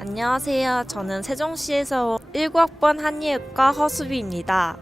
안녕하세요. 저는 세종시에서 온 19학번 한예육과 허수비입니다.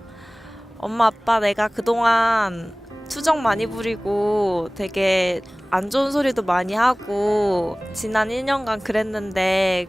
엄마 아빠 내가 그동안 투정 많이 부리고 되게 안 좋은 소리도 많이 하고 지난 1년간 그랬는데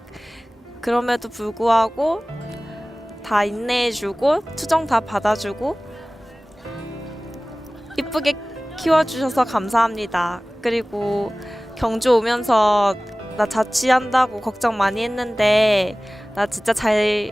그럼에도 불구하고 다 인내해주고 투정 다 받아주고 이쁘게 키워주셔서 감사합니다. 그리고 경주 오면서 나 자취한다고 걱정 많이 했는데 나 진짜 잘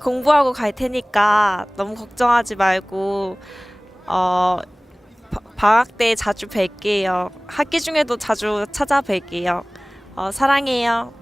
공부하고 갈 테니까 너무 걱정하지 말고 어 바- 방학 때 자주 뵐게요. 학기 중에도 자주 찾아뵐게요. 어, 사랑해요.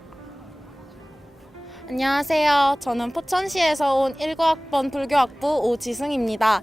안녕하세요. 저는 포천시에서 온 19학번 불교학부 오지승입니다.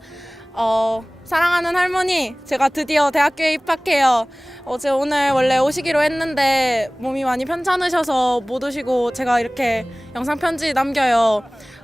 어, 사랑하는 할머니, 제가 드디어 대학교에 입학해요. 어제 오늘 원래 오시기로 했는데 몸이 많이 편찮으셔서 못 오시고 제가 이렇게 영상 편지 남겨요.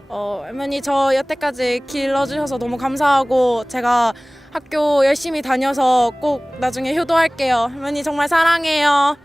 어, 할머니 저 여태까지 길러주셔서 너무 감사하고 제가 학교 열심히 다녀서 꼭 나중에 효도할게요. 할머니 정말 사랑해요.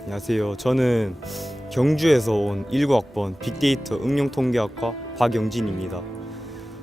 안녕하세요. 저는 경주에서 온 19학번 빅데이터 응용통계학과 박영진입니다.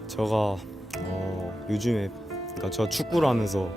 제가 어, 요즘에 그러니까 제가 축구를 하면서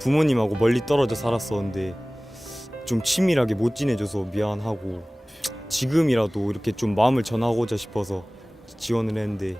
부모님하고 멀리 떨어져 살았었는데 좀 치밀하게 못 지내줘서 미안하고 지금이라도 이렇게 좀 마음을 전하고자 싶어서 지원을 했는데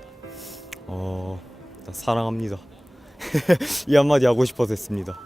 어, 나 사랑합니다. 이 한마디 하고 싶어서 했습니다.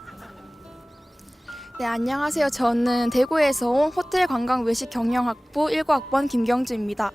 네, 안녕하세요. 저는 대구에서 온 호텔 관광 외식 경영학부 19학번 김경주입니다.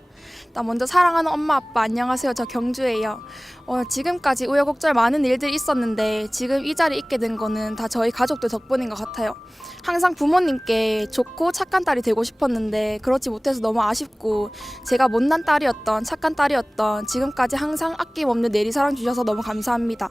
나 먼저 사랑하는 엄마 아빠 안녕하세요. 저 경주예요. 어, 지금까지 우여곡절 많은 일들이 있었는데 지금 이 자리에 있게 된 거는 다 저희 가족들 덕분인 것 같아요. 항상 부모님께 좋고 착한 딸이 되고 싶었는데 그렇지 못해서 너무 아쉽고 제가 못난 딸이었던 착한 딸이었던 지금까지 항상 아낌없는 내리사랑 주셔서 너무 감사합니다.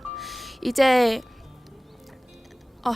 이제 아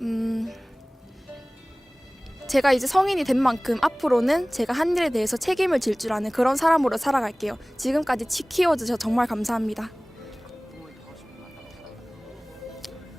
음, 제가 이제 성인이 된 만큼 앞으로는 제가 한 일에 대해서 책임을 질 줄 아는 그런 사람으로 살아갈게요. 지금까지 치 키워 주셔서 정말 감사합니다.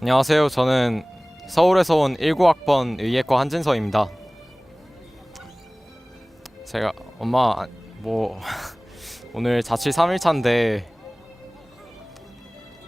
안녕하세요. 저는 서울에서 온 19학번 의예과 한진서입니다. 제가 엄마 뭐 오늘 자취 3일차인데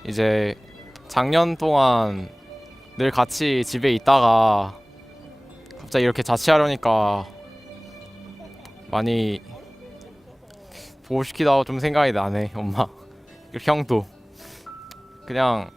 이제 작년 동안 늘 같이 집에 있다가 갑자기 이렇게 자취하려니까 많이 하고 좀 생각이 나네 엄마. 형도. 그냥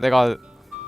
내가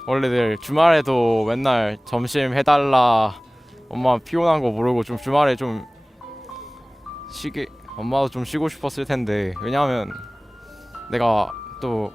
원래들 주말에도 맨날 점심 해달라 엄마 피곤한 거 모르고 좀 주말에 좀 쉬게 엄마도 좀 쉬고 싶었을 텐데. 왜냐하면 내가 또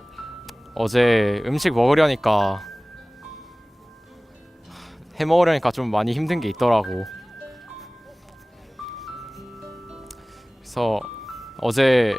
어제 음식 먹으려니까 해 먹으려니까 좀 많이 힘든 게 있더라고. 그래서 어제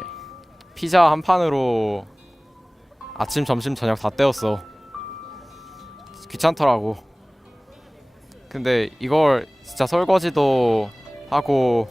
피자 한 판으로 아침 점심 저녁 다 때웠어. 귀찮더라고. 근데 이걸 진짜 설거지도 하고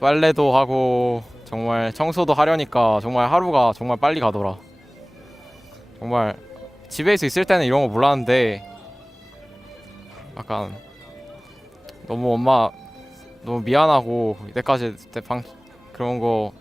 빨래도 하고 정말 청소도 하려니까 정말 하루가 정말 빨리 가더라. 정말 집에서 있을 때는 이런 거 몰랐는데 약간 너무 엄마 너무 미안하고 이때까지 방 그런 거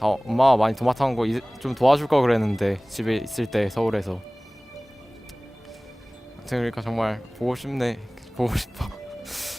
다 엄마가 많이 도맡아온 거 좀 도와줄 거 그랬는데 집에 있을 때 서울에서. 그러니까 정말 보고 싶네. 보고 싶어.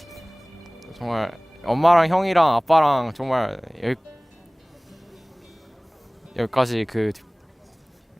정말 엄마랑 형이랑 아빠랑 정말 여, 여기까지 그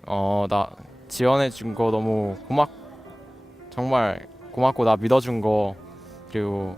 어 나 지원해 준 거 너무 고맙 정말 고맙고 나 믿어준 거 그리고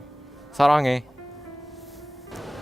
사랑해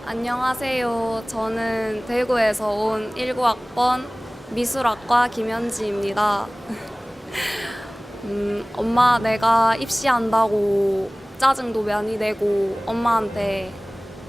안녕하세요. 저는 대구에서 온 19학번 미술학과 김현지입니다. 음, 엄마 내가 입시한다고 짜증도 많이 내고 엄마한테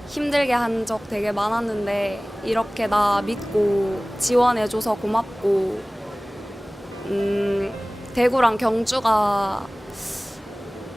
힘들게 한 적 되게 많았는데 이렇게 나 믿고 지원해줘서 고맙고 음, 대구랑 경주가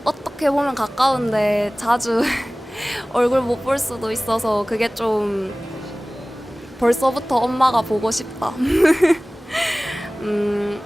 어떻게 보면 가까운데 자주 얼굴 못 볼 수도 있어서 그게 좀 벌써부터 엄마가 보고 싶다. 음,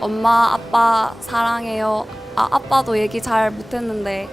엄마, 아빠 사랑해요. 아, 아빠도 얘기 잘 못했는데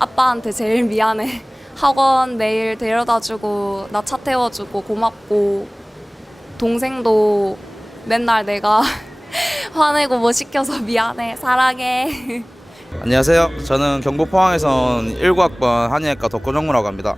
아빠한테 제일 미안해. 학원 매일 데려다 주고 나 차 태워 주고 고맙고 동생도 맨날 내가 화내고 뭐 시켜서 미안해. 사랑해. 안녕하세요. 저는 경북 포항에서 온 19학번 한의학과 덕구정무라고 합니다.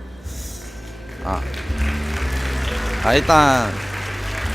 아, 아 일단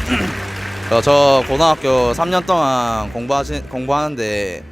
어, 저 고등학교 3년 동안 공부하시, 공부하는데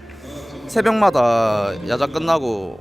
새벽마다 야자 끝나고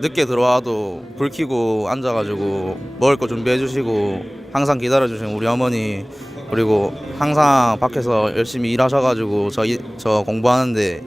늦게 들어와도 불 켜고 앉아가지고 먹을 거 준비해 주시고 항상 기다려 주신 우리 어머니 그리고 항상 밖에서 열심히 일하셔가지고 저, 이- 저 공부하는데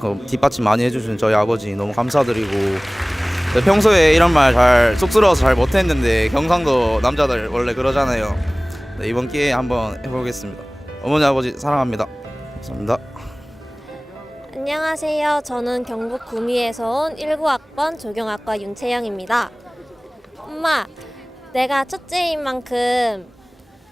그 뒷받침 많이 해주신 저희 아버지 너무 감사드리고 네, 평소에 이런 말 잘 쑥스러워서 잘 못했는데 경상도 남자들 원래 그러잖아요 네, 이번 기회에 한번 해보겠습니다 어머니 아버지 사랑합니다 감사합니다 안녕하세요. 저는 경북 구미에서 온 19학번 조경학과 윤채영입니다. 엄마, 내가 첫째인 만큼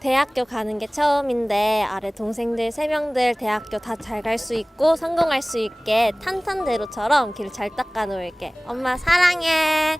대학교 가는 게 처음인데 아래 동생들 세 명들 대학교 다 잘 갈 수 있고 성공할 수 있게 탄탄대로처럼 길 잘 닦아 놓을게. 엄마 사랑해.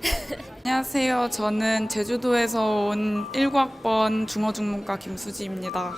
안녕하세요. 저는 제주도에서 온 19학번 중어중문과 김수지입니다.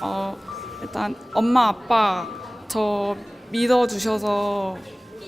어, 일단 엄마 아빠 저 믿어주셔서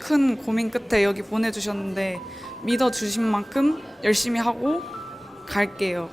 큰 고민 끝에 여기 보내주셨는데 믿어주신 만큼 열심히 하고 갈게요.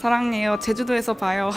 사랑해요. 제주도에서 봐요.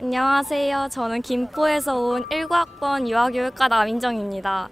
안녕하세요. 저는 김포에서 온 19학번 유아교육과 남인정입니다.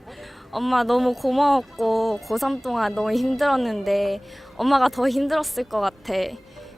엄마 너무 고마웠고 고3 동안 너무 힘들었는데 엄마가 더 힘들었을 것 같아.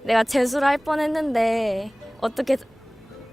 내가 재수를 할 뻔했는데 어떻게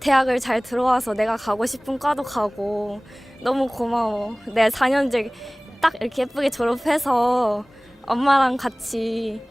대학을 잘 들어와서 내가 가고 싶은 과도 가고 너무 고마워. 내가 4년제 딱 이렇게 예쁘게 졸업해서 엄마랑 같이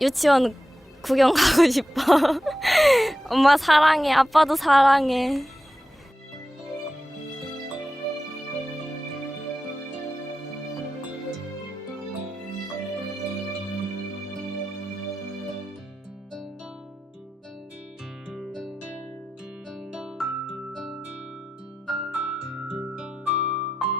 유치원 구경 가고 싶어. 엄마 사랑해. 아빠도 사랑해.